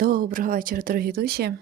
Доброго вечора, дорогі душі. Е,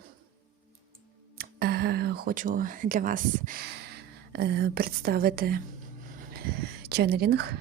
Хочу для вас е, представити ченнелінг.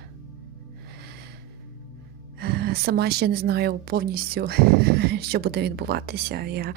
Е, Сама ще не знаю повністю, що буде відбуватися. Я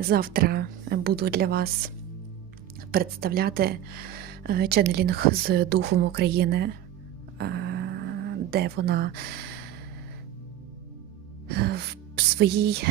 завтра буду для вас представляти ченнелінг з Духом України, де вона в своїй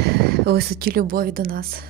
висоті любові до нас,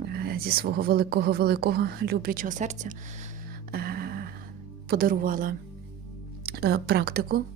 е, зі свого великого, великого люблячого серця е, подарувала е, практику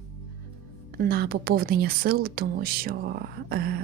на поповнення сил, тому що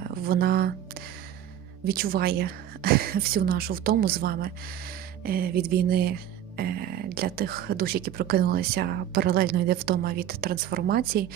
вона відчуває всю нашу втому з вами від війни. Для тих душ, які прокинулися, паралельно йде втома від трансформацій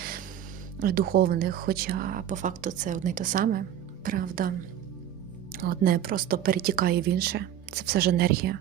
духовних, хоча по факту це одне й те саме, правда. Одне просто перетікає в інше. Це все ж енергія.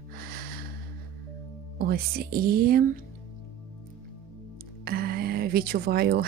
Ось і е, відчуваю,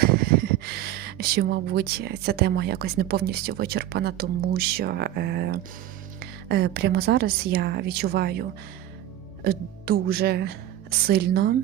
що, мабуть, ця тема якось не повністю вичерпана, тому що е, е, прямо зараз я відчуваю дуже сильно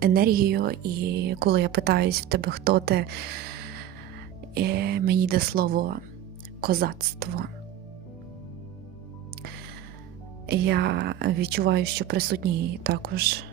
енергію, і коли я питаюсь в тебе, хто ти, е, мені йде слово козацтво. Я відчуваю, що присутній також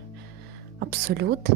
абсолют.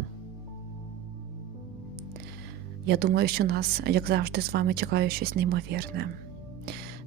Я думаю, що нас, як завжди, з вами чекає щось неймовірне.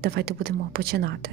Давайте будемо починати.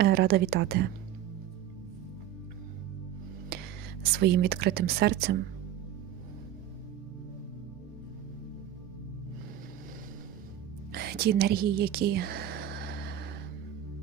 Рада вітати своїм відкритим серцем. Ті енергії, які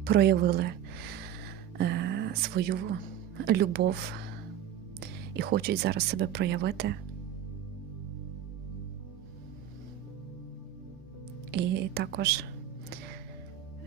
проявили е, свою любов і хочуть зараз себе проявити. І також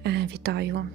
е, вітаю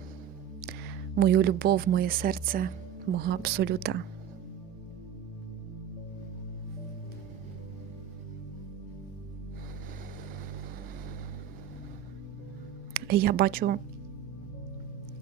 мою любов, моє серце, мого абсолюта. Я бачу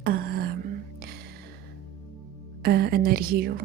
е, е, енергію,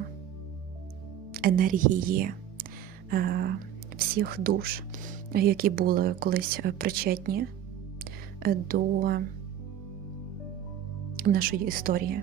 енергії е, всіх душ, які були колись причетні е, до нашої історії.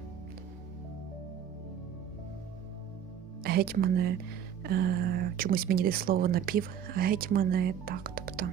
Гетьмани, е, чомусь мені йде слово напів, гетьмани, так, тобто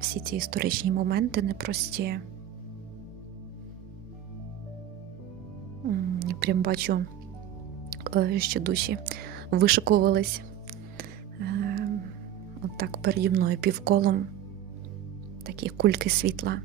всі ці історичні моменти непрості. Прям бачу, е, що душі вишикувались е, отак переді мною півколом такі кульки світла.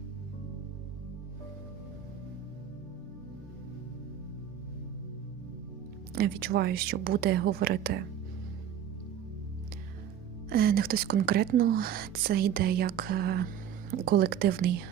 Відчуваю, що буде говорити е, не хтось конкретно, це йде як е, колективний,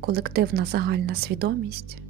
колективна загальна свідомість,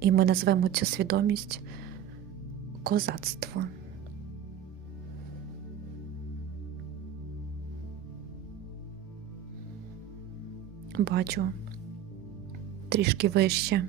і ми назвемо цю свідомість козацтво. Бачу трішки вище.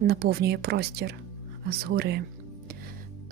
Наповнює простір згори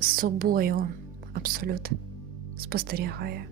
з собою абсолют спостерігає.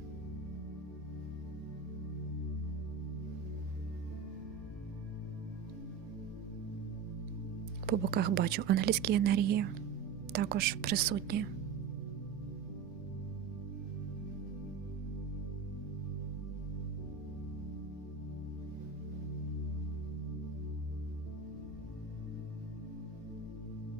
По боках бачу англійські енергії, також присутні.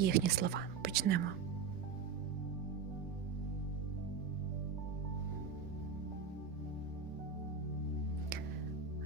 Їхні слова. Почнемо.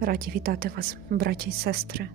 Раді вітати вас, браті й сестри.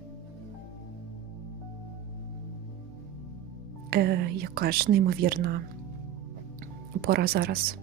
Е, яка ж неймовірна пора зараз.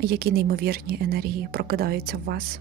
які неймовірні енергії прокидаються в вас,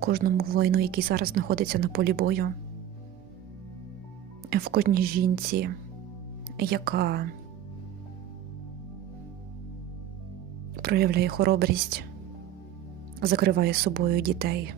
кожному воїну, який зараз знаходиться на полі бою, в кожній жінці, яка проявляє хоробрість, закриває собою дітей,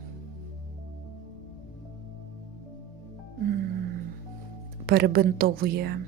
перебинтовує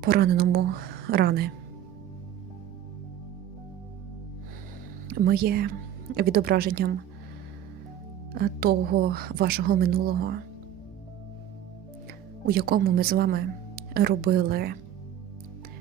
пораненому рани. Ми є відображенням того вашого минулого, у якому ми з вами робили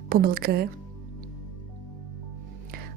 помилки,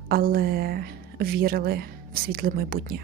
але вірили в світле майбутнє,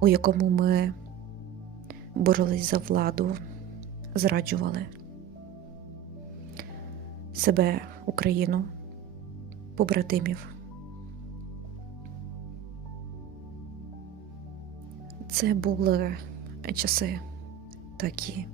у якому ми боролись за владу, зраджували себе, Україну, побратимів. Це були часи такі.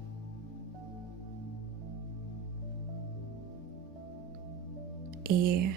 І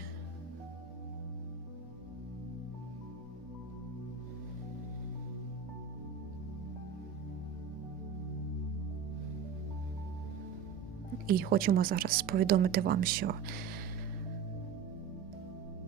І хочемо зараз повідомити вам, що,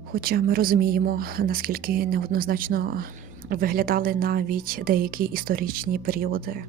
хоча ми розуміємо, наскільки неоднозначно виглядали навіть деякі історичні періоди.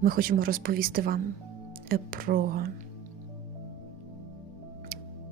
Ми хочемо розповісти вам е, про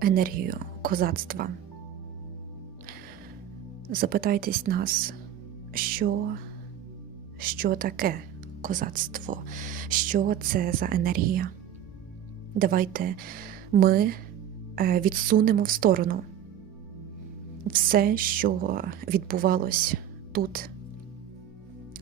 енергію козацтва. Запитайтесь нас, що, що таке козацтво, що це за енергія. Давайте ми відсунемо в сторону все, що відбувалось тут,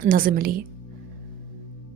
на землі,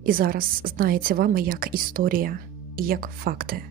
і зараз знається вами як історія і як факти.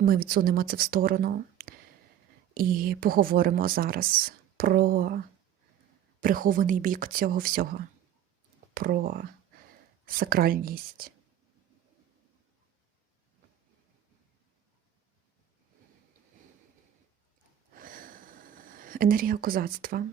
Ми відсунемо це в сторону і поговоримо зараз про прихований бік цього всього, про сакральність. Енергія козацтва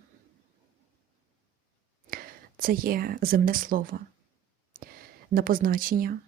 це є земне слово на позначення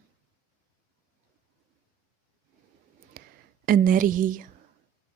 енергії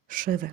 шиви.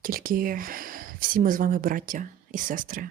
Тільки всі ми з вами, браття і сестри,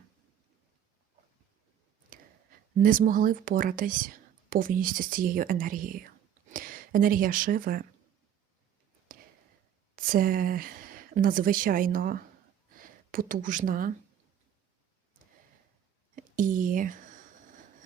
не змогли впоратись повністю з цією енергією. Енергія шиви. Це надзвичайно потужна і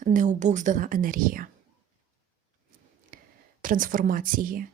необуздана енергія трансформації,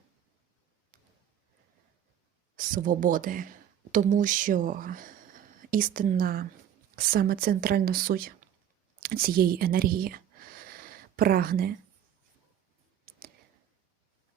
свободи, тому що істинна саме центральна суть цієї енергії прагне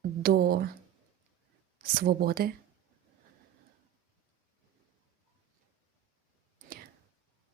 до свободи,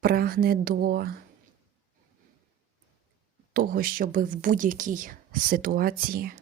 прагне до того, щоб в будь-якій ситуації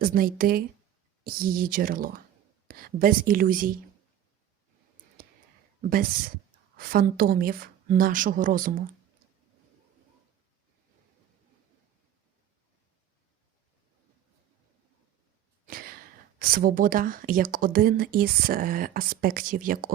знайти її джерело без ілюзій, без фантомів нашого розуму. Свобода як один із е, аспектів, як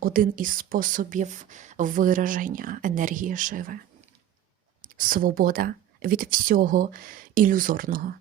один із способів вираження енергії Шиви. Свобода від всього ілюзорного.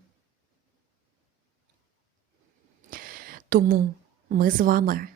Тому ми з вами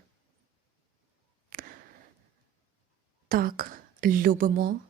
так любимо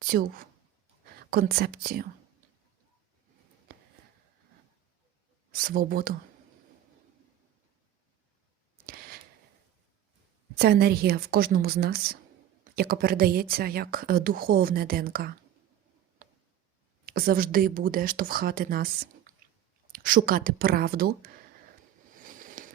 цю концепцію. Свободу. Ця енергія в кожному з нас, яка передається як е, духовне ДНК, завжди буде штовхати нас шукати правду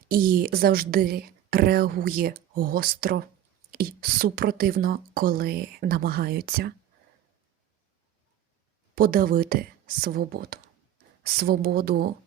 і завжди реагує гостро і супротивно, коли намагаються подавити свободу, свободу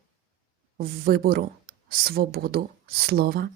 вибору, свободу слова,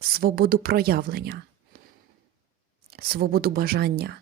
свободу проявлення, свободу бажання,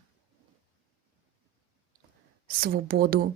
свободу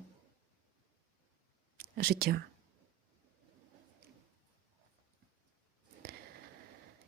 життя.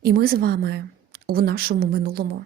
І ми з вами у нашому минулому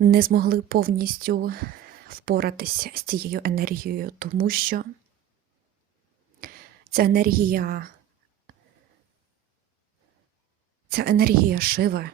не змогли повністю впоратися з цією енергією, тому що ця енергія, ця енергія шиве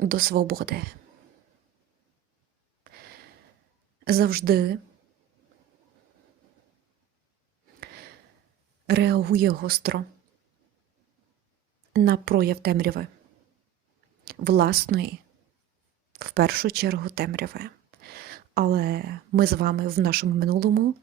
до свободи. Завжди реагує гостро на прояв темряви, власної, в першу чергу, темряви. Але ми з вами в нашому минулому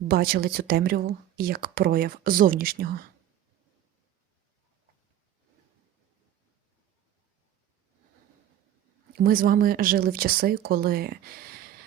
бачили цю темряву як прояв зовнішнього. Ми з вами жили в часи, коли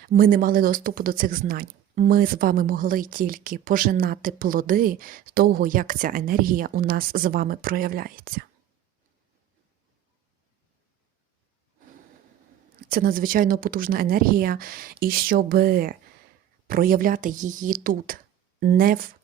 ми не мали доступу до цих знань. Ми з вами могли тільки пожинати плоди того, як ця енергія у нас з вами проявляється. Це надзвичайно потужна енергія, і щоб проявляти її тут не в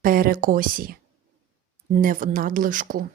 перекосі, не в надлишку,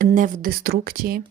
не в деструкції,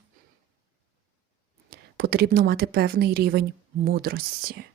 потрібно мати певний рівень мудрості.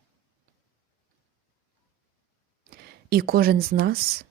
І кожен з нас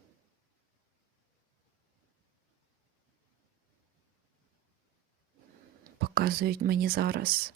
показують мені зараз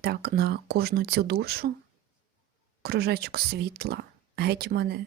так на кожну цю душу кружечок світла, гетьмани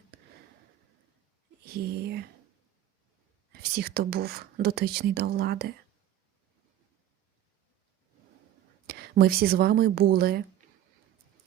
і всі, хто був дотичний до влади. Ми всі з вами були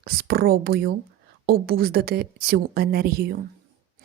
спробою обуздати цю енергію,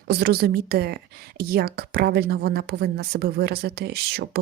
зрозуміти, як правильно вона повинна себе виразити, щоб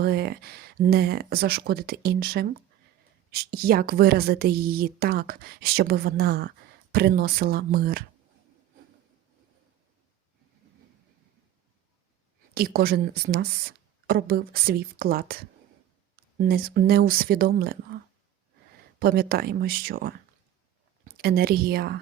не зашкодити іншим, як виразити її так, щоб вона приносила мир. І кожен з нас робив свій вклад неусвідомлено. Пам'ятаємо, що енергія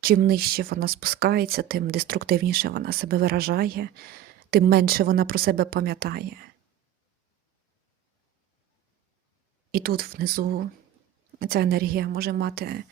Чим нижче вона спускається, тим деструктивніше вона себе виражає, тим менше вона про себе пам'ятає. І тут внизу ця енергія може мати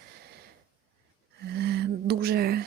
дуже,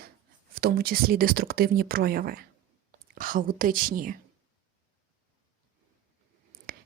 в тому числі, деструктивні прояви, хаотичні.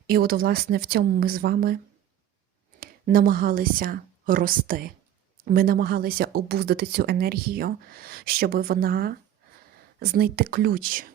І от, власне, в цьому ми з вами намагалися рости. Ми намагалися обуздати цю енергію, щоб вона знайти ключ,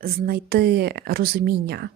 знайти розуміння,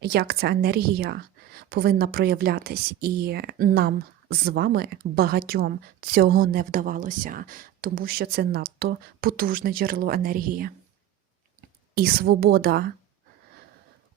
як ця енергія повинна проявлятись, і нам з вами багатьом цього не вдавалося, тому що це надто потужне джерело енергії. І свобода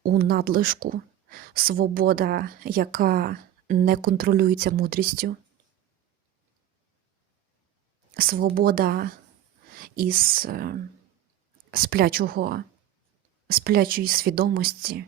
у надлишку, свобода, яка не контролюється мудрістю свобода із е, сплячого, сплячої свідомості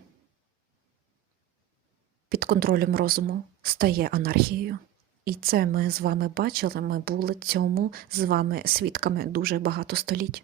під контролем розуму стає анархією. І це ми з вами бачили, ми були цьому з вами свідками дуже багато століть.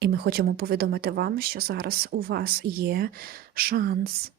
І ми хочемо повідомити вам, що зараз у вас є шанс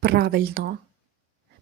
правильно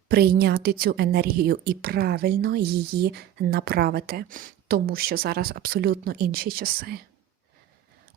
прийняти цю енергію і правильно її направити, тому що зараз абсолютно інші часи.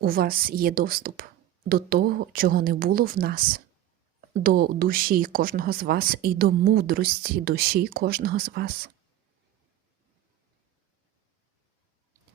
У вас є доступ до того, чого не було в нас, до душі кожного з вас і до мудрості душі кожного з вас.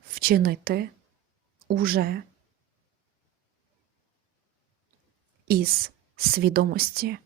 Вчинити уже із свідомості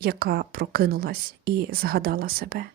яка прокинулась і згадала себе,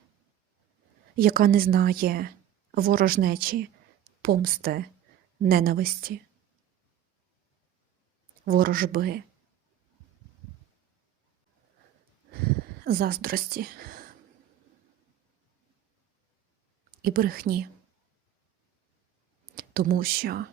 яка не знає ворожнечі, помсти, ненависті, ворожби, заздрості і брехні, тому що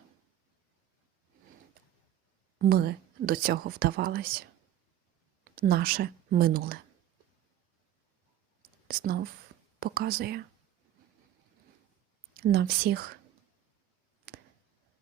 ми до цього вдавались, наше минуле. Знов показує на всіх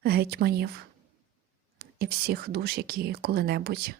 гетьманів і всіх душ, які коли-небудь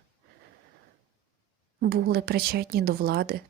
були причетні до влади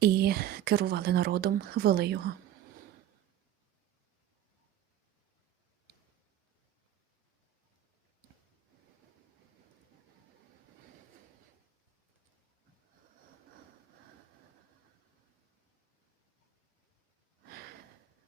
і керували народом, вели його.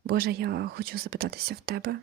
Боже, я хочу запитатися в тебе,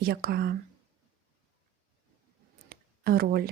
яка роль,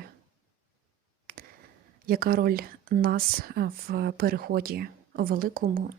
яка роль нас в переході великому,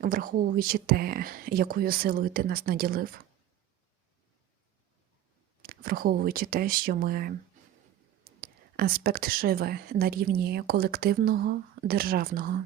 враховуючи те, якою силою ти нас наділив, враховуючи те, що ми аспект шиви на рівні колективного державного.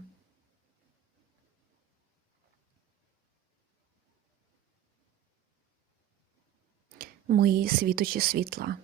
Мої світочі світла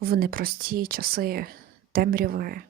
в непрості часи темряви,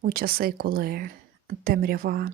у часи, коли темрява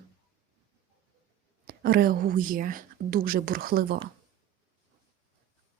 реагує дуже бурхливо,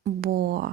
бо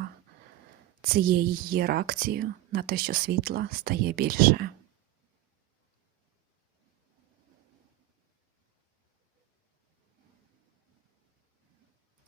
це є її реакцією на те, що світла стає більше.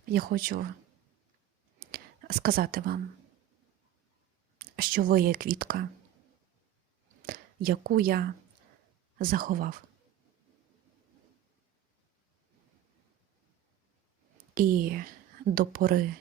Я хочу сказати вам, що ви є квітка, яку я заховав. І до пори,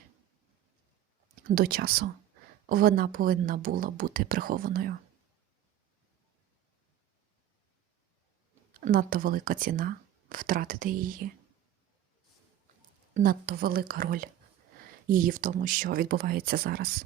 до часу вона повинна була бути прихованою. Надто велика ціна втратити її, надто велика роль її в тому, що відбувається зараз.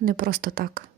Не просто так.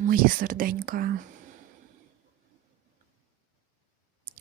Мої серденька,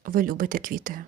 ви любите квіти,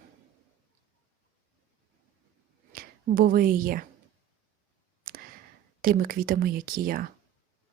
бо ви і є тими квітами, які я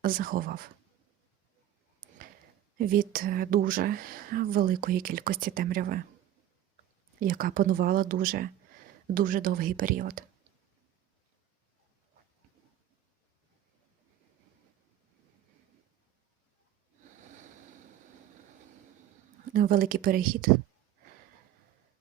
заховав від дуже великої кількості темряви яка панувала дуже, дуже довгий період. Великий перехід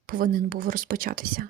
повинен був розпочатися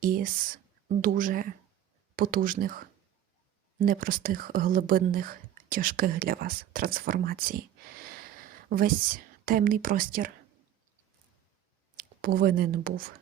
із дуже потужних, непростих, глибинних, тяжких для вас трансформацій. Весь темний простір повинен був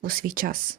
у свій час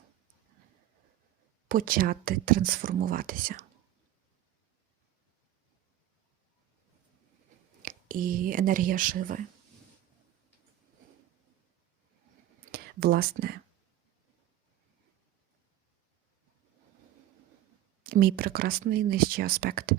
почати трансформуватися. І енергія Шиви. Власне, мій прекрасний нижчий аспект,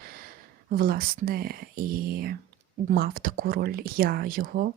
власне, і мав таку роль я його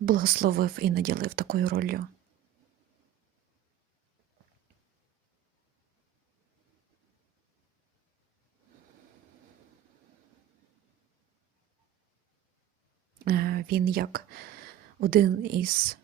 благословив і наділив такою роллю. Е, він як один із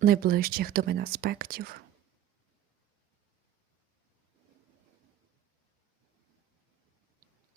найближчих до мене аспектів.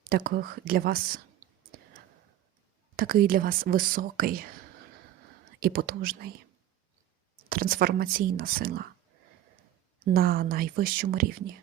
Таких для вас такий для вас високий і потужний, трансформаційна сила на найвищому рівні.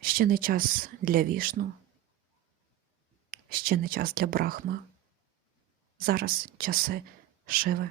Ще не час для вішну, ще не час для брахма. Зараз часи шиви.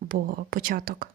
Бо початок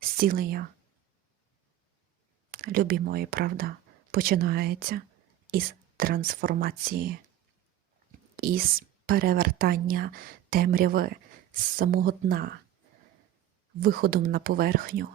зцілення. Любі мої, правда, починається із трансформації, із перевертання темряви з самого дна, виходом на поверхню.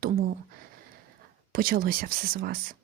Тому почалося все з вас.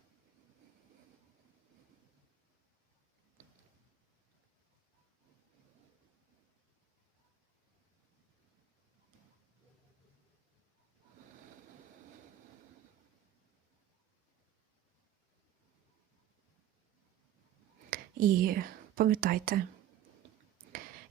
І пам'ятайте,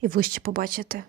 і ви ще побачите.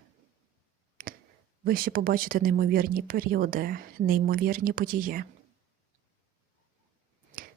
Ви ще побачите неймовірні періоди, неймовірні події,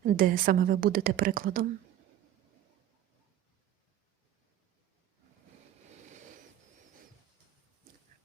де саме ви будете прикладом.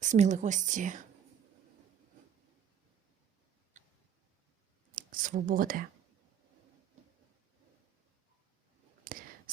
Сміливості, свободи.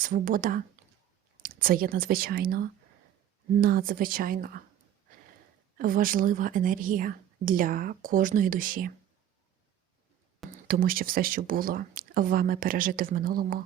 Свобода це є надзвичайно, надзвичайно важлива енергія для кожної душі. Тому що все, що було вами пережити в минулому,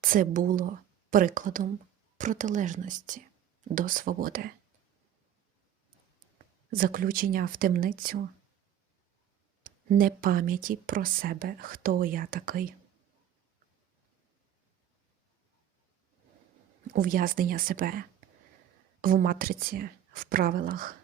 це було прикладом протилежності до свободи, заключення в темницю, непам'яті про себе, хто я такий. Ув'язнення себе в матриці, в правилах,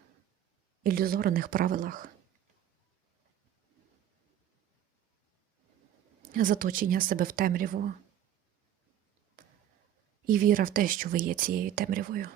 ілюзорних правилах, заточення себе в темряву і віра в те, що ви є цією темрявою.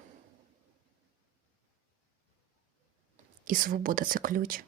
І свобода це ключ.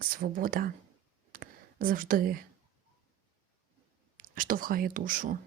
Свобода завжди штовхає душу.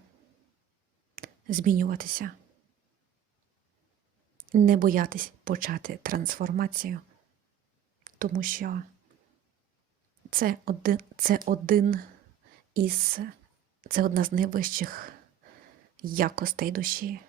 Змінюватися, не боятись почати трансформацію, тому що це один, це один із це одна з найвищих якостей душі,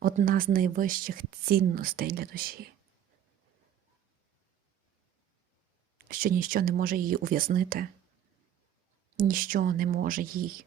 одна з найвищих цінностей для душі, що ніщо не може її ув'язнити ніщо не може їй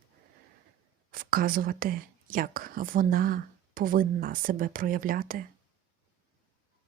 вказувати, як вона повинна себе проявляти.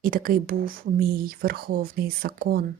І такий був мій верховний закон,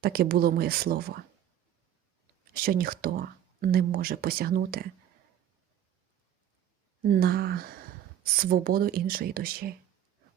таке було моє слово, що ніхто не може посягнути на свободу іншої душі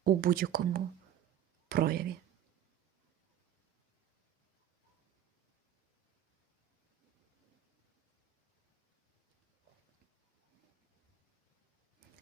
у будь-якому прояві.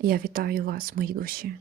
Я вітаю вас, мої душі.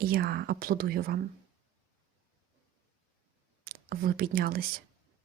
Я аплодую вам. Ви піднялись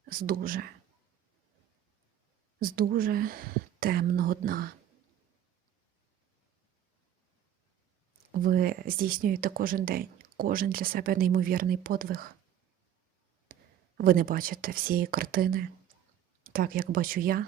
з дуже, з дуже темного дна. Ви здійснюєте кожен день, кожен для себе неймовірний подвиг. Ви не бачите всієї картини, так як бачу я.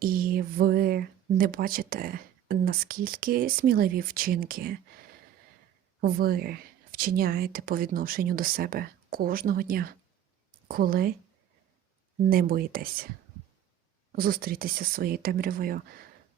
І ви не бачите, наскільки сміливі вчинки ви вчиняєте по відношенню до себе кожного дня, коли не боїтеся зустрітися зі своєю темрявою,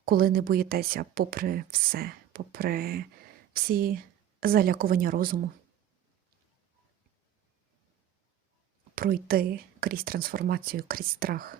коли не боїтеся, попри все, попри всі залякування розуму, пройти крізь трансформацію, крізь страх.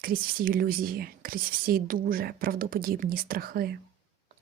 Крізь всі ілюзії, крізь всі дуже правдоподібні страхи,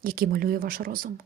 які малює ваш розум.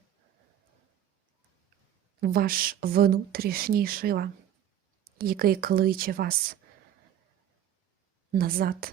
Ваш внутрішній шива, який кличе вас назад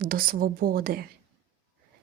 до свободи.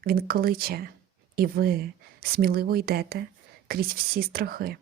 Він кличе, і ви сміливо йдете крізь всі страхи.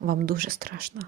Вам дуже страшно.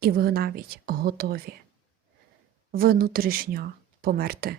І ви навіть готові внутрішньо померти,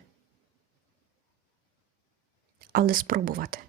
але спробувати.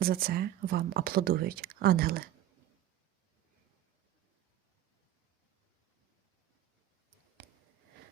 За це вам аплодують ангели.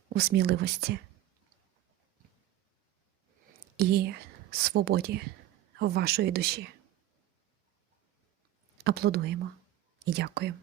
У сміливості і свободі вашої душі. Аплодуємо і дякуємо.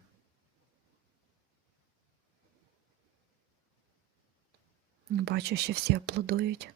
Бачу, що всі аплодують.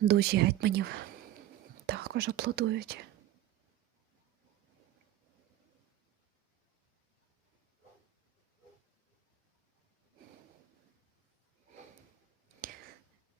Душі гетьманів також аплодують.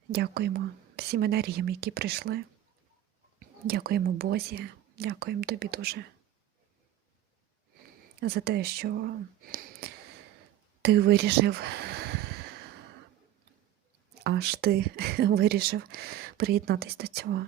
Дякуємо всім енергіям, які прийшли. Дякуємо Бозі, дякуємо тобі дуже за те, що ти вирішив, аж ти вирішив приєднатись до цього.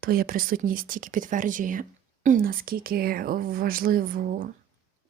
Твоя присутність тільки підтверджує, наскільки важливу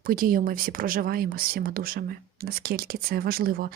подію ми всі проживаємо з всіма душами, наскільки це важливо,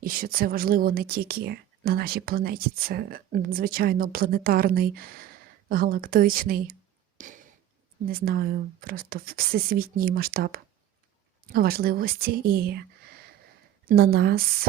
і що це важливо не тільки на нашій планеті, це надзвичайно планетарний, галактичний, не знаю, просто всесвітній масштаб важливості. І на нас,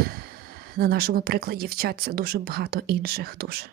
на нашому прикладі вчаться дуже багато інших душ.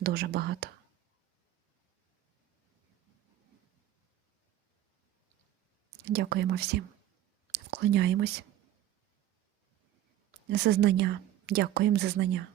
Дуже багато. Дякуємо всім. Вклоняємось за знання. Дякуємо за знання.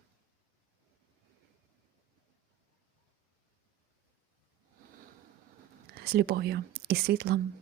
З любов'ю і світлом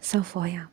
Софоя.